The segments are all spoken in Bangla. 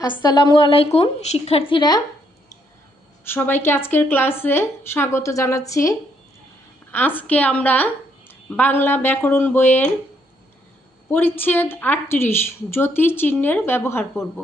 আসসালামু আলাইকুম, শিক্ষার্থীরা। সবাইকে আজকের ক্লাসে স্বাগত জানাচ্ছি। আজকে আমরা বাংলা ব্যাকরণ বইয়ের পরিচ্ছেদ আটত্রিশ জ্যোতি চিহ্নের ব্যবহার করব।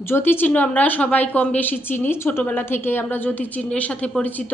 জ্যোতি চিহ্ন আমরা সবাই কম বেশি চিনি। ছোটোবেলা থেকে আমরা জ্যোতি চিহ্নের সাথে পরিচিত।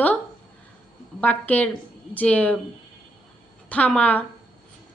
বাক্যের যে থামা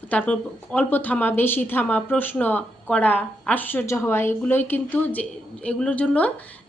তারপর অল্প থামা, বেশি থামা, প্রশ্ন করা, আশ্চর্য হওয়া, এগুলোই কিন্তু যে, এগুলোর জন্য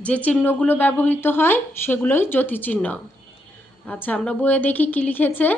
যে চিহ্নগুলো ব্যবহৃত হয় সেগুলোই জ্যোতিচিহ্ন। আচ্ছা আমরা বইয়ে দেখি কি লিখেছে?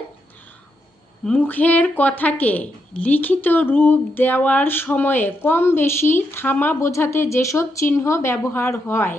মুখের কথাকে লিখিত রূপ দেওয়ার সময়ে কম বেশি থামা বোঝাতে যেসব চিহ্ন ব্যবহার হয়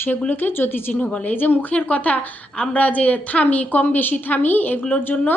সেগুলোকে জ্যোতিচিহ্ন বলে। এই যে মুখের কথা, আমরা যে থামি, কম বেশি থামি, এগুলোর জন্য,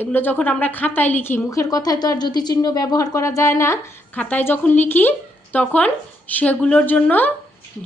এগুলো যখন আমরা খাতায় লিখি, মুখের কথায় তো আর জ্যোতিচিহ্ন ব্যবহার করা যায় না। খাতায় যখন লিখি, তখন সেগুলোর জন্য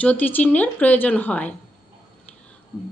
জ্যোতিচিহ্নের প্রয়োজন হয়।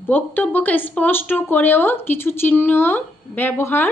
বক্তব্যকে স্পষ্ট করেও কিছু চিহ্ন ব্যবহার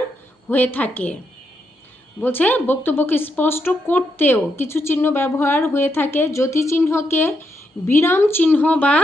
হয়ে থাকে। বলছে, বক্তব্যকে স্পষ্ট করতেও কিছু চিহ্ন ব্যবহার হয়ে থাকে। জ্যোতিচিহ্নকে বিরাম চিহ্ন বা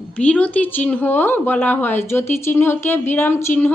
বিরতি চিহ্ন বলা হয়। জ্যোতি চিহ্নকে বিরাম চিহ্ন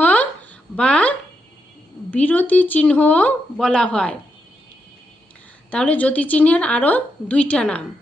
বা বিরতি চিহ্ন বলা হয়। তাহলে জ্যোতি চিহ্নের আরও দুইটা নাম।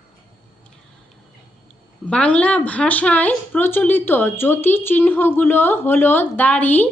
বাংলা ভাষায় প্রচলিত জ্যোতি চিহ্নগুলো হলো দাড়ি,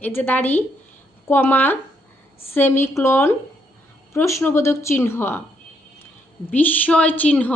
এই যে দাড়ি, কমা, সেমিক্লোন, প্রশ্নবোধক চিহ্ন, বিস্ময় চিহ্ন।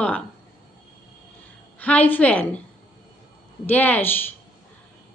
হাইফেন, ড্যাশ,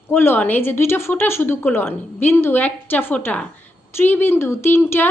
কোলন, এই যে দুইটা ফোঁটা শুধু কোলন, বিন্দু একটা ফোঁটা, ত্রিবিন্দু তিনটা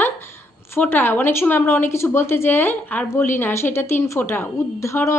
ফোঁটা। অনেক সময় আমরা অনেক কিছু বলতে যে আর বলি না, সেটা তিন ফোঁটা। উদ্ধর,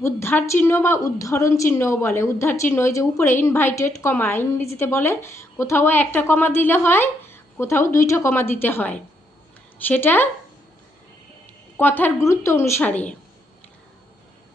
উদ্ধার চিহ্ন বা উদ্ধরণ চিহ্নও বলে। উদ্ধার চিহ্ন ওই যে উপরে ইনভাইটেড কমা ইংরেজিতে বলে, কোথাও একটা কমা দিলে হয়, কোথাও দুইটা কমা দিতে হয়। সেটা কথার গুরুত্ব অনুসারে।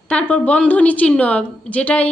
তারপর বন্ধনী চিহ্ন, যেটাই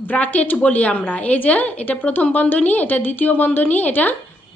ব্রাকেট বলি আমরা। এই যে, এটা প্রথম বন্ধনী, এটা দ্বিতীয় বন্ধনী, এটা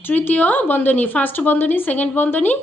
তৃতীয় বন্ধনী ফার্স্ট বন্ধনী সেকেন্ড বন্ধনী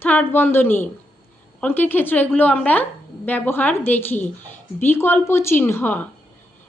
থার্ড বন্ধনী। অঙ্কের ক্ষেত্রে এগুলো আমরা ব্যবহার দেখি। বিকল্প চিহ্ন,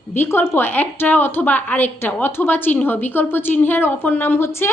বিকল্প একটা অথবা আরেকটা, অথবা চিহ্ন, বিকল্প চিহ্নের অপর নাম হচ্ছে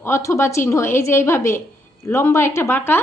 অথবা চিহ্ন। এই যে, এইভাবে লম্বা একটা বাঁকা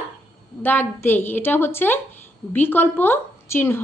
দাগ দেই, এটা হচ্ছে বিকল্প চিহ্ন।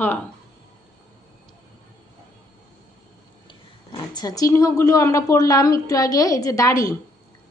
আচ্ছা চিহ্নগুলো আমরা পড়লাম একটু আগে, এই যে দাড়ি।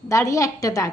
দাড়ি একটা দাগ।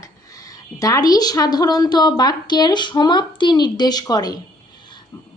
দাড়ি সাধারণত বাক্যের সমাপ্তি নির্দেশ করে।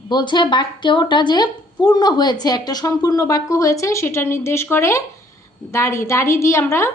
বলছে বাক্যটা যে পূর্ণ হয়েছে, একটা সম্পূর্ণ বাক্য হয়েছে, সেটা নির্দেশ করে দাড়ি। দাড়ি দিয়ে আমরা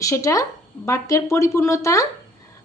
সেটা বাক্যের পরিপূর্ণতা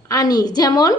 আনি। যেমন,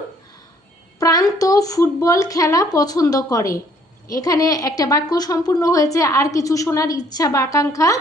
প্রান্ত ফুটবল খেলা পছন্দ করে। এখানে একটা বাক্য সম্পূর্ণ হয়েছে, আর কিছু শোনার ইচ্ছা বা আকাঙ্ক্ষা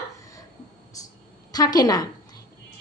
থাকে না।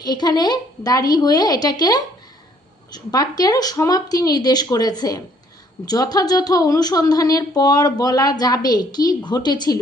এখানে দাঁড়ি হয়ে এটাকে বাক্যের সমাপ্তি নির্দেশ করেছে। যথাযথ অনুসন্ধানের পর বলা যাবে কি ঘটেছিল।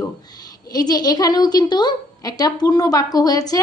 এই যে এখানেও কিন্তু একটা পূর্ণ বাক্য হয়েছে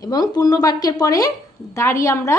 এবং পূর্ণ বাক্যের পরে দাড়ি আমরা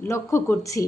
লক্ষ্য করছি।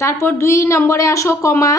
তারপর দুই নম্বরে আসো, কমা।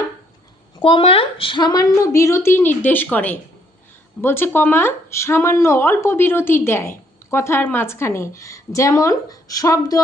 কমা সামান্য বিরতি নির্দেশ করে। বলছে, কমা, সামান্য অল্প বিরতি দেয় কথার মাঝখানে। যেমন শব্দ,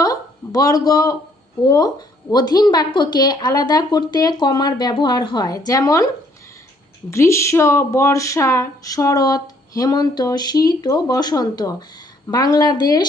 বর্গ ও অধীন বাক্যকে আলাদা করতে কমার ব্যবহার হয়। যেমন গ্রীষ্ম, বর্ষা, শরৎ, হেমন্ত, শীত ও বসন্ত। বাংলাদেশ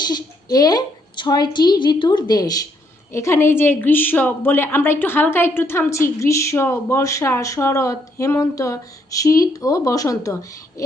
এ ছয়টি ঋতুর দেশ। এখানে যে গ্রীষ্ম বলে আমরা একটু হালকা একটু থামছি, গ্রীষ্ম, বর্ষা, শরৎ, হেমন্ত, শীত ও বসন্ত।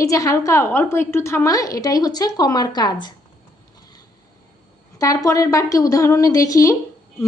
এই যে হালকা অল্প একটু থামা, এটাই হচ্ছে কমার কাজ। তারপরের বাক্যে উদাহরণে দেখি,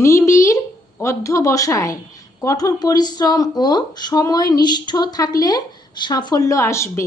নিবিড় অধ্যবসায়, কঠোর পরিশ্রম ও সময় নিষ্ঠ থাকলে সাফল্য আসবে।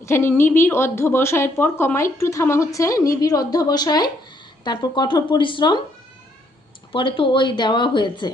এখানে নিবিড় অধ্যবসায়ের পর কমা একটু থামা হচ্ছে, নিবিড় অধ্যবসায়, তারপর কঠোর পরিশ্রম পরে তো ওই দেওয়া হয়েছে।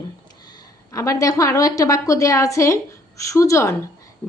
আবার দেখো আরও একটা বাক্য দেওয়া আছে, সুজন,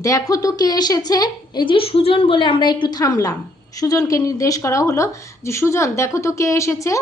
দেখো তো কে এসেছে? এই যে সুজন বলে আমরা একটু থামলাম। সুজনকে নির্দেশ করা হলো যে, সুজন, দেখো তো কে এসেছে?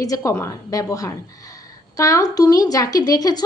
এই যে কমার ব্যবহার। কাল তুমি যাকে দেখেছ,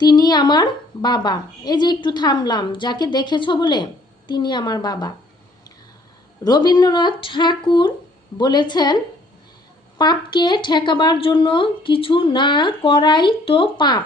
তিনি আমার বাবা। এই যে একটু থামলাম, যাকে দেখেছ বলে, তিনি আমার বাবা। রবীন্দ্রনাথ ঠাকুর বলেছেন পাপকে ঠেকাবার জন্য কিছু না করাই তো পাপ।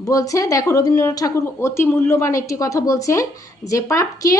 বলছে, দেখো, রবীন্দ্রনাথ ঠাকুর অতি মূল্যবান একটি কথা বলছে যে, পাপকে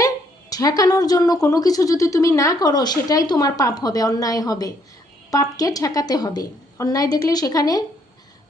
ঠেকানোর জন্য কোনো কিছু যদি তুমি না করো, সেটাই তোমার পাপ হবে, অন্যায় হবে। পাপকে ঠেকাতে হবে। অন্যায় দেখলে সেখানে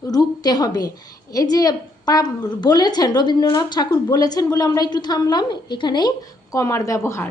রুখতে হবে। এই যে পাপ বলেছেন, রবীন্দ্রনাথ ঠাকুর বলেছেন বলে আমরা একটু থামলাম। এখানেই কমার ব্যবহার।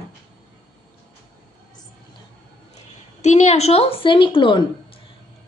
তিনে আসো, সেমিক্লোন।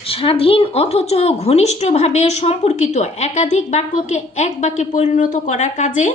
স্বাধীন অথচ ঘনিষ্ঠভাবে সম্পর্কিত একাধিক বাক্যকে এক বাক্যে পরিণত করার কাজে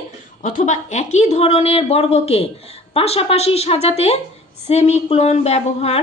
অথবা একই ধরনের বর্গকে পাশাপাশি সাজাতে সেমিক্লোন ব্যবহার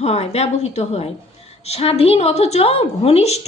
হয়, ব্যবহৃত হয়। স্বাধীন অথচ ঘনিষ্ঠ,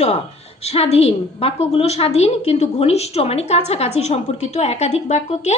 স্বাধীন। বাক্যগুলো স্বাধীন কিন্তু ঘনিষ্ঠ মানে কাছাকাছি সম্পর্কিত একাধিক বাক্যকে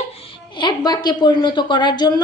এক বাক্যে পরিণত করার জন্য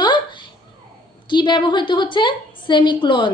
কি ব্যবহৃত হচ্ছে? সেমিক্লোন।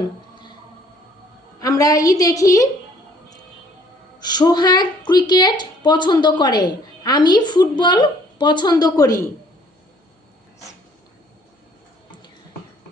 আমরা ই দেখি, সোহাগ ক্রিকেট পছন্দ করে। আমি ফুটবল পছন্দ করি।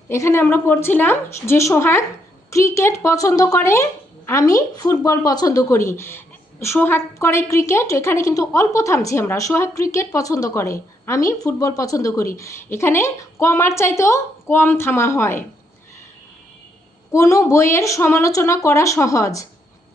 এখানে আমরা পড়ছিলাম যে সোহাগ ক্রিকেট পছন্দ করে, আমি ফুটবল পছন্দ করি। সোহাগ করে ক্রিকেট এখানে কিন্তু অল্প থামছি আমরা। সোহাগ ক্রিকেট পছন্দ করে, আমি ফুটবল পছন্দ করি। এখানে কম কমার চাইতেও কম থামা হয়। কোনো বইয়ের সমালোচনা করা সহজ,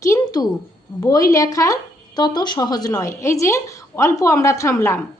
কিন্তু বই লেখা তত সহজ নয়। এই যে অল্প আমরা থামলাম।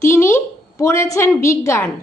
তিনি পড়েছেন বিজ্ঞান,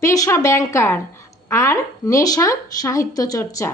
পেশা ব্যাংকার আর নেশা সাহিত্য চর্চা।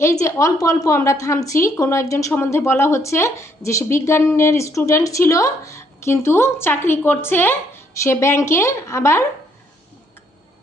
এই যে অল্প অল্প আমরা থামছি, কোনো একজন সম্বন্ধে বলা হচ্ছে যে সে বিজ্ঞানের স্টুডেন্ট ছিল, কিন্তু চাকরি করছে, সে ব্যাংকে আবার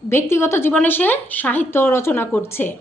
ব্যক্তিগত জীবনে সে সাহিত্য রচনা করছে।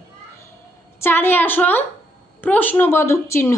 চারে আসো প্রশ্নবোধক চিহ্ন।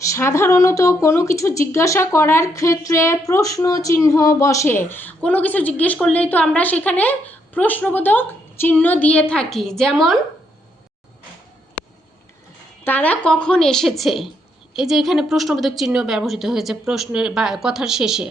সাধারণত কোনো কিছু জিজ্ঞাসা করার ক্ষেত্রে প্রশ্ন চিহ্ন বসে। কোনো কিছু জিজ্ঞেস করলেই তো আমরা সেখানে প্রশ্নবোধক চিহ্ন দিয়ে থাকি। যেমন তারা কখন এসেছে? এই যে এখানে প্রশ্নবোধক চিহ্ন ব্যবহৃত হয়েছে প্রশ্নের বা কথার শেষে,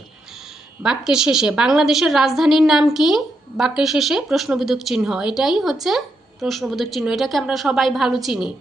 বাক্যের শেষে। বাংলাদেশের রাজধানীর নাম কি? বাক্যের শেষে প্রশ্নবোধক চিহ্ন। এটাই হচ্ছে প্রশ্নবোধক চিহ্ন। এটাকে আমরা সবাই ভালো চিনি।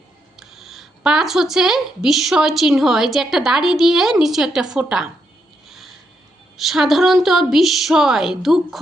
পাঁচ হচ্ছে বিস্ময় চিহ্ন। এই যে একটা দাড়ি দিয়ে নিচে একটা ফোঁটা। সাধারণত বিস্ময়, দুঃখ,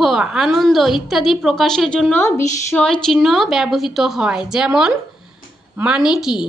আনন্দ ইত্যাদি প্রকাশের জন্য বিস্ময় চিহ্ন ব্যবহৃত হয়। যেমন মানে কি?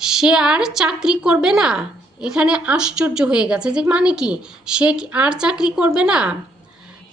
সে আর চাকরি করবে না। এখানে আশ্চর্য হয়ে গেছে যে মানে কি? সে আর চাকরি করবে না?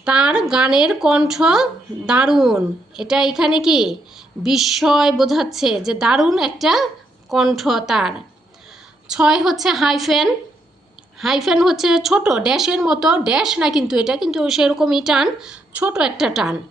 তার গানের কণ্ঠ দারুণ। এটা এখানে কি? বিস্ময় বোঝাচ্ছে যে দারুণ একটা কণ্ঠ তার। ছয় হচ্ছে হাইফেন। হাইফেন হচ্ছে ছোট, ড্যাশের মতো। ড্যাশ না কিন্তু এটা, কিন্তু সেরকমই টান। ছোট একটা টান।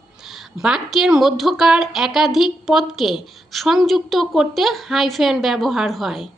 বাক্যের মধ্যকার একাধিক পদকে সংযুক্ত করতে হাইফেন ব্যবহার হয়।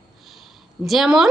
যেমন,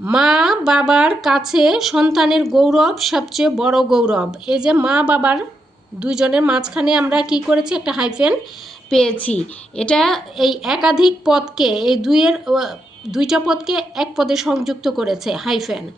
মা বাবার কাছে সন্তানের গৌরব সবচেয়ে বড় গৌরব। এই যে মা বাবার দুইজনের মাঝখানে আমরা কি করেছি? একটা হাইফেন পেয়েছি। এটা এই একাধিক পদকে, এই দুইয়ের, দুইটা পদকে এক পদে সংযুক্ত করেছে হাইফেন।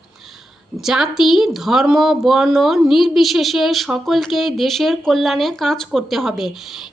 জাতি, ধর্ম, বর্ণ নির্বিশেষে সকলকে দেশের কল্যাণে কাজ করতে হবে।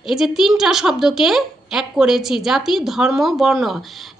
এই যে তিনটা শব্দকে এক করেছি, জাতি, ধর্ম, বর্ণ,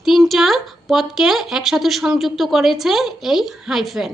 তিনটা পদকে একসাথে সংযুক্ত করেছে এই হাইফেন।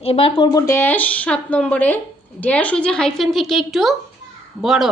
এবার পড়ব ড্যাশ সাত নম্বরে। ড্যাশ ওই যে হাইফেন থেকে একটু বড়।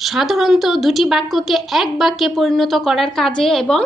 সাধারণত দুটি বাক্যকে এক বাক্যে পরিণত করার কাজে এবং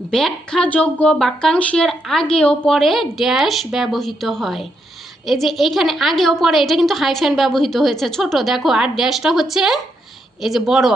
ব্যাখ্যাযোগ্য বাক্যাংশের আগে ও পরে ড্যাশ ব্যবহৃত হয়। এই যে এইখানে আগে ও পরে, এটা কিন্তু হাইফেন ব্যবহৃত হয়েছে। ছোট, দেখো, আর ড্যাশটা হচ্ছে এই যে বড়।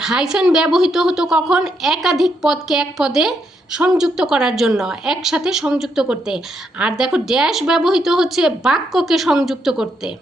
হাইফেন ব্যবহৃত হতো কখন? একাধিক পদকে এক পদে সংযুক্ত করার জন্য, একসাথে সংযুক্ত করতে। আর দেখো, ড্যাশ ব্যবহৃত হচ্ছে বাক্যকে সংযুক্ত করতে।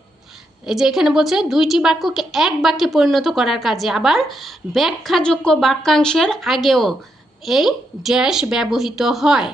এই যে এখানে বলছে, দুইটি বাক্যকে এক বাক্যে পরিণত করার কাজে। আবার ব্যাখ্যাযোগ্য বাক্যাংশের আগেও এই ড্যাশ ব্যবহৃত হয়।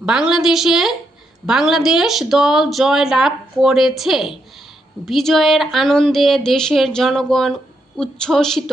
বাংলাদেশে বাংলাদেশ দল জয় লাভ করেছে। বিজয়ের আনন্দে দেশের জনগণ উচ্ছ্বসিত।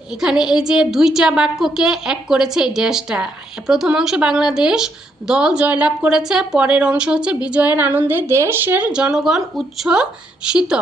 এখানে এই যে দুইটা বাক্যকে এক করেছে এই ড্যাশটা। প্রথম অংশে বাংলাদেশ দল জয়লাভ করেছে, পরের অংশ হচ্ছে বিজয়ের আনন্দে দেশের জনগণ উচ্ছ্বসিত।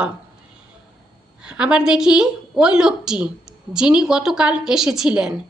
আবার দেখি, ওই লোকটি যিনি গতকাল এসেছিলেন,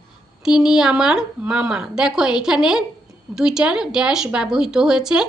তিনি আমার মামা। দেখো, এখানে দুইটার ড্যাশ ব্যবহৃত হয়েছে।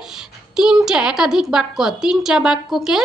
তিনটা একাধিক বাক্য, তিনটা বাক্যকে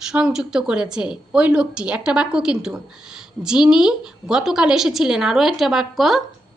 সংযুক্ত করেছে ওই লোকটি, একটা বাক্য কিন্তু। যিনি গতকাল এসেছিলেন, আরও একটা বাক্য,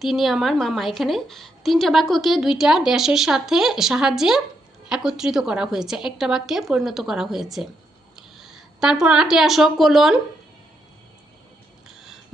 তিনি আমার মামা। এখানে তিনটা বাক্যকে দুইটা ড্যাশের সাথে সাহায্যে একত্রিত করা হয়েছে, একটা বাক্যে পরিণত করা হয়েছে। তারপর আটে আসো, কোলন।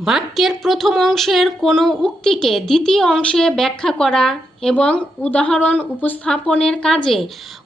বাক্যের প্রথম অংশের কোনো উক্তিকে দ্বিতীয় অংশে ব্যাখ্যা করা এবং উদাহরণ উপস্থাপনের কাজে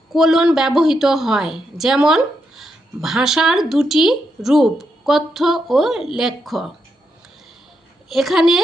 কোলন ব্যবহৃত হয়, যেমন, ভাষার দুটি রূপ, কথ্য ও লেখ্য। এখানে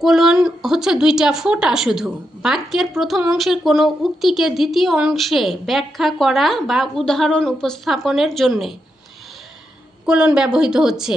কোলন হচ্ছে দুইটা ফোঁটা শুধু। বাক্যের প্রথম অংশের কোনো উক্তিকে দ্বিতীয় অংশে ব্যাখ্যা করা বা উদাহরণ উপস্থাপনের জন্যে কোলন ব্যবহৃত হচ্ছে।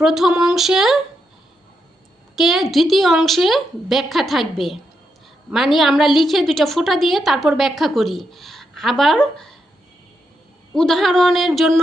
প্রথম অংশে কে, দ্বিতীয় অংশে ব্যাখ্যা থাকবে। মানে আমরা লিখে দুইটা ফোঁটা দিয়ে তারপর ব্যাখ্যা করি। আবার উদাহরণের জন্য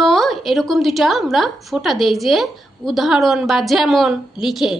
এরকম দুইটা আমরা ফোঁটা দেই যে উদাহরণ বা যেমন লিখে।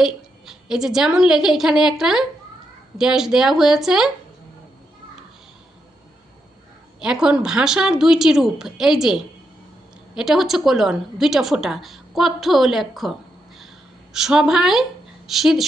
এই এই যে যেমন লেখে এখানে একটা ড্যাশ দেওয়া হয়েছে। এখন ভাষার দুইটি রূপ, এই যে এটা হচ্ছে কোলন, দুইটা ফোঁটা। কথ্য লেখ্য। সভায়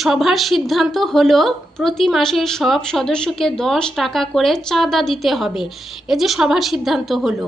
সভার সিদ্ধান্ত হলো, প্রতি মাসে সব সদস্যকে দশ টাকা করে চাঁদা দিতে হবে। এই যে সভার সিদ্ধান্ত হলো,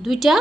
দুইটা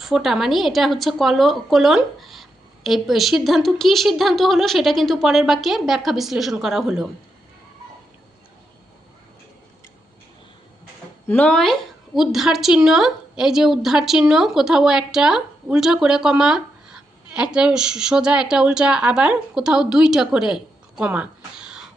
ফোঁটা মানে এটা হচ্ছে কল, কোলন। এই সিদ্ধান্ত, কি সিদ্ধান্ত হলো সেটা কিন্তু পরের বাক্যে ব্যাখ্যা বিশ্লেষণ করা হলো। নয়, উদ্ধার চিহ্ন এই যে উদ্ধার চিহ্ন, কোথাও একটা উল্টা করে কমা, একটা সোজা, একটা উল্টা, আবার কোথাও দুইটা করে কমা।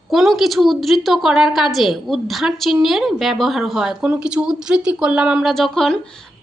কোনো কিছু উদ্ধৃত করার কাজে উদ্ধার চিহ্নের ব্যবহার হয়। কোনো কিছু উদ্ধৃতি করলাম আমরা যখন,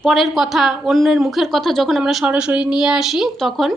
পরের কথা, অন্যের মুখের কথা যখন আমরা সরাসরি নিয়ে আসি, তখন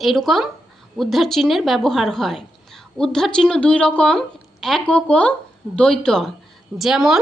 এরকম উদ্ধার চিহ্নের ব্যবহার হয়। উদ্ধার চিহ্ন দুই রকম, একক ও দ্বৈত। যেমন,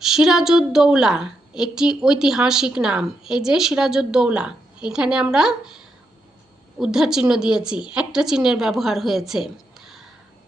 সিরাজউদ্দৌলা একটি ঐতিহাসিক নাম, এই যে সিরাজউদ্দৌলা। এখানে আমরা উদ্ধার চিহ্ন দিয়েছি, একটা চিহ্নের ব্যবহার হয়েছে।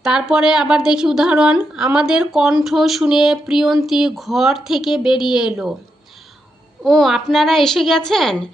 তারপরে আবার দেখি উদাহরণ, আমাদের কণ্ঠ শুনে প্রিয়ন্তী ঘর থেকে বেরিয়ে এলো। ও, আপনারা এসে গেছেন?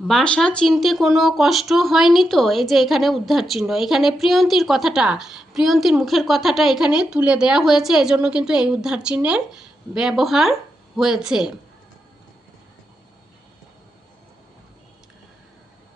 বাসা চিনতে কোনো কষ্ট হয়নি তো? এই যে এখানে উদ্ধার চিহ্ন, এখানে প্রিয়ন্তীর কথাটা, প্রিয়ন্তীর মুখের কথাটা এখানে তুলে দেয়া হয়েছে, এজন্য কিন্তু এই উদ্ধার চিহ্নের ব্যবহার হয়েছে।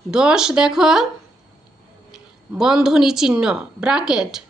দশ দেখো। বন্ধনী চিহ্ন, ব্রাকেট।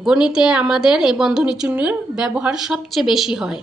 গণিতে আমাদের এই বন্ধনী চিহ্নের ব্যবহার সবচেয়ে বেশি হয়।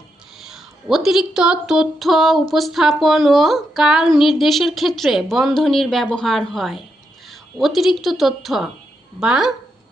অতিরিক্ত তথ্য উপস্থাপন ও কাল নির্দেশের ক্ষেত্রে বন্ধনীর ব্যবহার হয়। অতিরিক্ত তথ্য বা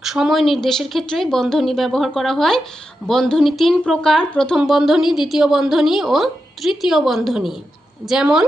সময় নির্দেশের ক্ষেত্রে বন্ধনী ব্যবহার করা হয়। বন্ধনী তিন প্রকার, প্রথম বন্ধনী, দ্বিতীয় বন্ধনী ও তৃতীয় বন্ধনী। যেমন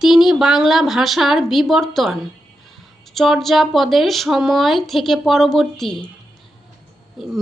তিনি বাংলা ভাষার বিবর্তন। চর্যাপদের সময় থেকে পরবর্তী।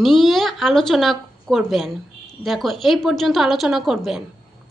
নিয়ে আলোচনা করবেন। দেখো, এই পর্যন্ত আলোচনা করবেন।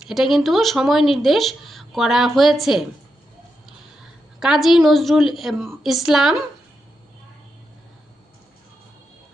এটা কিন্তু সময় নির্দেশ করা হয়েছে। কাজী নজরুল ইসলাম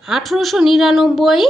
আঠেরোশো নিরানব্বই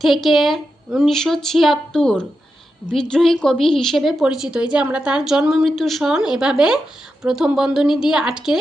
থেকে উনিশশো ছিয়াত্তর বিদ্রোহী কবি হিসেবে পরিচিত। এই যে আমরা তার জন্ম, মৃত্যুর সন এভাবে প্রথম বন্ধনী দিয়ে আটকে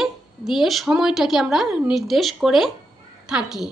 দিয়ে সময়টাকে আমরা নির্দেশ করে থাকি।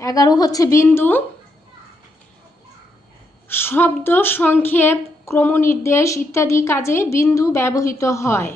এগারো হচ্ছে বিন্দু। শব্দ, সংক্ষেপ, ক্রমনির্দেশ ইত্যাদি কাজে বিন্দু ব্যবহৃত হয়।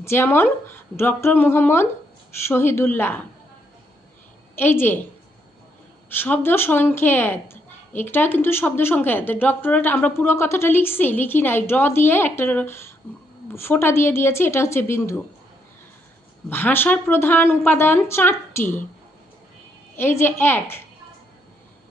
যেমন ডক্টর মোহাম্মদ শহীদুল্লাহ। এই যে শব্দ, সংক্ষেপ এটা কিন্তু শব্দ সংখ্যা। ডক্টরেট আমরা পুরো কথাটা লিখছি, লিখি নাই। ড দিয়ে একটা ফোটা দিয়ে দিয়েছি, এটা হচ্ছে বিন্দু। ভাষার প্রধান উপাদান চারটি। এই যে এক,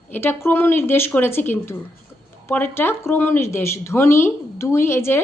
এটা ক্রম নির্দেশ করেছে কিন্তু। পরেরটা ক্রম নির্দেশ ধ্বনি, দুই, এই যে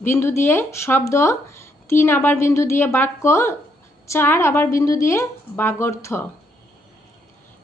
বিন্দু দিয়ে শব্দ, তিন আবার বিন্দু দিয়ে বাক্য, চার আবার বিন্দু দিয়ে বাগর্থ।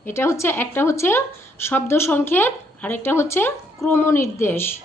এটা হচ্ছে, একটা হচ্ছে শব্দ সংক্ষেপ, আরেকটা হচ্ছে ক্রমনির্দেশ।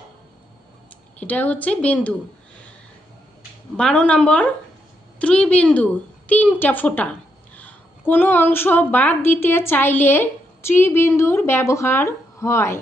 এটা হচ্ছে বিন্দু। বারো নম্বর, ত্রিবিন্দু, তিনটা ফোঁটা। কোনো অংশ বাদ দিতে চাইলে ত্রিবিন্দুর ব্যবহার হয়।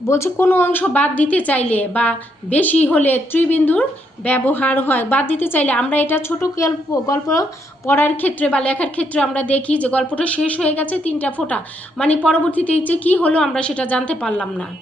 বলছে কোনো অংশ বাদ দিতে চাইলে বা বেশি হলে ত্রিবিন্দুর ব্যবহার হয়। বাদ দিতে চাইলে আমরা এটা ছোট গল্প গল্প পড়ার ক্ষেত্রে বা লেখার ক্ষেত্রে আমরা দেখি যে গল্পটা শেষ হয়ে গেছে তিনটা ফোঁটা। মানে পরবর্তীতে যে কী হলো আমরা সেটা জানতে পারলাম না।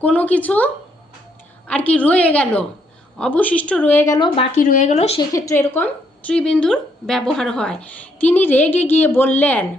কোনো কিছু আর কি রয়ে গেল, অবশিষ্ট রয়ে গেল, বাকি রয়ে গেল, সেক্ষেত্রে এরকম ত্রিবিন্দুর ব্যবহার হয়। তিনি রেগে গিয়ে বললেন,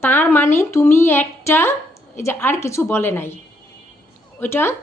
তার মানে তুমি একটা এই যে আর কিছু বলে নাই। ওইটা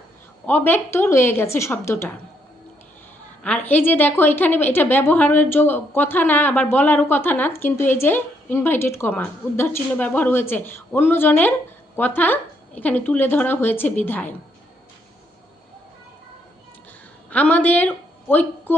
অব্যক্ত রয়ে গেছে শব্দটা। আর এই যে দেখো, এখানে এটা ব্যবহারের যো কথা না, আবার বলারও কথা না, কিন্তু এই যে ইনভাইটেড কমা উদ্ধার চিহ্ন ব্যবহার হয়েছে। অন্যজনের কথা এখানে তুলে ধরা হয়েছে বিধায়। আমাদের ঐক্য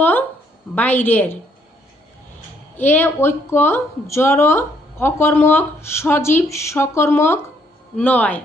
বাইরের। এ ঐক্য জড়, অকর্মক, সজীব, সকর্মক, নয়।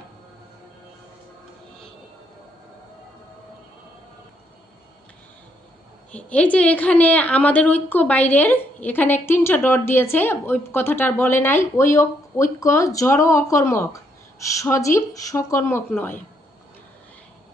এই যে এখানে আমাদের ঐক্য বাইরের, এখানে তিনটা ডট দিয়েছে, ওই কথাটার বলে নাই, ওই ঐক- ঐক্য জড় অকর্মক, সজীব সকর্মক নয়।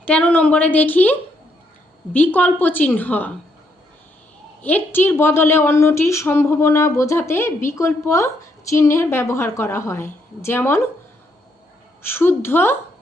তেরো নম্বরে দেখি, বিকল্প চিহ্ন। একটির বদলে অন্যটির সম্ভাবনা বোঝাতে বিকল্প চিহ্নের ব্যবহার করা হয়। যেমন, শুদ্ধ,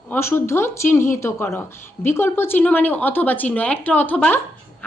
অশুদ্ধ চিহ্নিত করো। বিকল্প চিহ্ন মানে অথবা চিহ্ন, একটা অথবা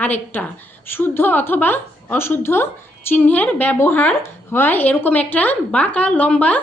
আরেকটা। শুদ্ধ অথবা অশুদ্ধ চিহ্নের ব্যবহার হয় এরকম একটা বাঁকা, লম্বা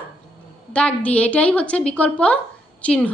দাগ দিয়ে। এটাই হচ্ছে বিকল্প চিহ্ন।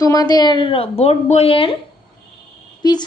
তোমাদের বোর্ড বইয়ের পিছ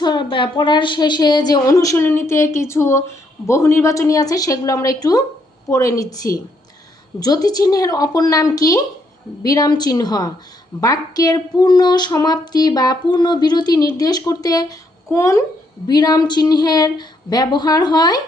পড়ার শেষে যে অনুশীলনীতে কিছু বহু নির্বাচনী আছে, সেগুলো আমরা একটু পড়ে নিচ্ছি। জ্যোতিচিহ্নের অপর নাম কি? বিরাম চিহ্ন। বাক্যের পূর্ণ সমাপ্তি বা পূর্ণ বিরতি নির্দেশ করতে কোন বিরাম চিহ্নের ব্যবহার হয়?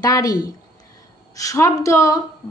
দাড়ি। শব্দ,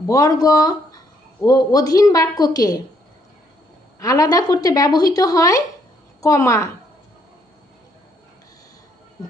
বর্গ ও অধীন বাক্যকে আলাদা করতে ব্যবহৃত হয় কমা।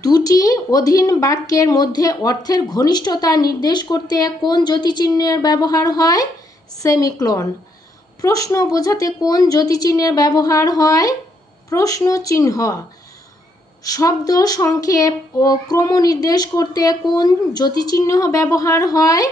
দুটি অধীন বাক্যের মধ্যে অর্থের ঘনিষ্ঠতা নির্দেশ করতে কোন জ্যোতিচিহ্নের ব্যবহার হয়? সেমিক্লন। প্রশ্ন বোঝাতে কোন জ্যোতিচিহ্নের ব্যবহার হয়? প্রশ্ন চিহ্ন। শব্দ সংক্ষেপ ও ক্রম নির্দেশ করতে কোন জ্যোতিচিহ্ন ব্যবহার হয়?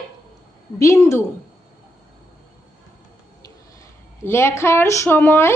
বিন্দু। লেখার সময়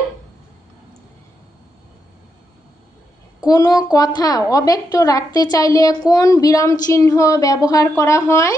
কোনো কথা অব্যক্ত রাখতে চাইলে কোন বিরাম চিহ্ন ব্যবহার করা হয়?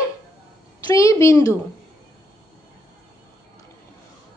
ত্রিবিন্দু।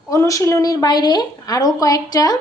অনুশীলনীর বাইরে আরও কয়েকটা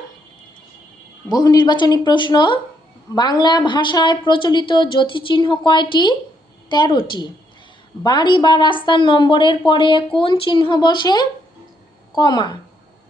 বহু নির্বাচনী প্রশ্ন। বাংলা ভাষায় প্রচলিত জ্যোতিচিহ্ন কয়টি? তেরোটি। বাড়ি বা রাস্তার নম্বরের পরে কোন চিহ্ন বসে? কমা।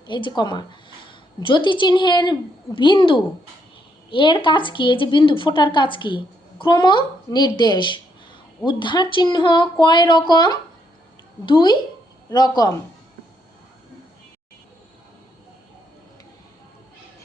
এই যে কমা। জ্যোতিচিহ্নের বিন্দু। এর কাজ কি? এই যে বিন্দু, ফোটার কাজ কি? ক্রম নির্দেশ উদ্ধার চিহ্ন কয় রকম? দুই রকম।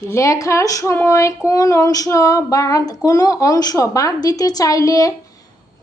লেখার সময় কোন অংশ বাদ, কোনো অংশ বাদ দিতে চাইলে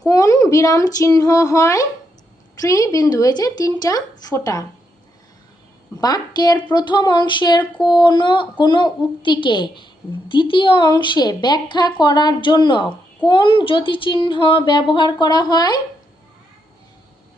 কোন বিরাম চিহ্ন হয়? ত্রিবিন্দু, এই যে তিনটা ফোঁটা। বাক্যের প্রথম অংশের কোনো কোনো উক্তিকে দ্বিতীয় অংশে ব্যাখ্যা করার জন্য কোন জ্যোতিচিহ্ন ব্যবহার করা হয়?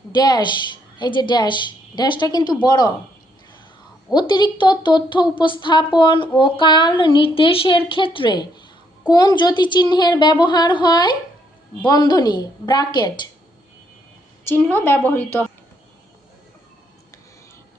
ড্যাশ, এই যে ড্যাশ, ড্যাশটা কিন্তু বড়। অতিরিক্ত তথ্য উপস্থাপন ও কাল নির্দেশের ক্ষেত্রে কোন জ্যোতিচিহ্নের ব্যবহার হয়? বন্ধনী, ব্রাকেট। চিহ্ন ব্যবহৃত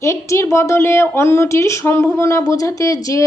একটির বদলে অন্যটির সম্ভাবনা বোঝাতে যে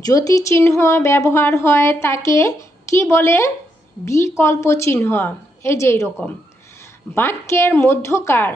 জ্যোতি চিহ্ন ব্যবহার হয় তাকে কি বলে? বিকল্প চিহ্ন এই যে এইরকম। বাক্যের মধ্যকার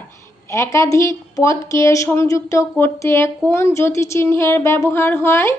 একাধিক পদকে সংযুক্ত করতে কোন জ্যোতিচিহ্নের ব্যবহার হয়?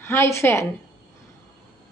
হাইফ্যান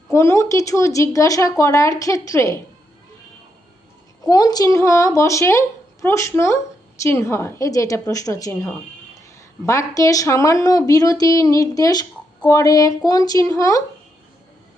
কোনো কিছু জিজ্ঞাসা করার ক্ষেত্রে কোন চিহ্ন বসে? প্রশ্ন চিহ্ন। এই যে এটা প্রশ্ন চিহ্ন। বাক্যে সামান্য বিরতি নির্দেশ করে কোন চিহ্ন?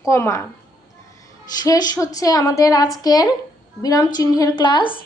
কমা। শেষ হচ্ছে আমাদের আজকের বিরাম চিহ্নের ক্লাস।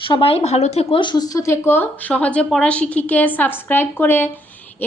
সবাই ভালো থেকো, সুস্থ থেকো, সহজে পড়া শিখিকে সাবস্ক্রাইব করে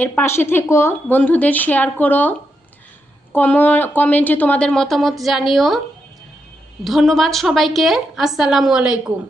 এর পাশে থেকো, বন্ধুদের শেয়ার করো, কম কমেন্টে তোমাদের মতামত জানিও। ধন্যবাদ সবাইকে, আসসালামু আলাইকুম।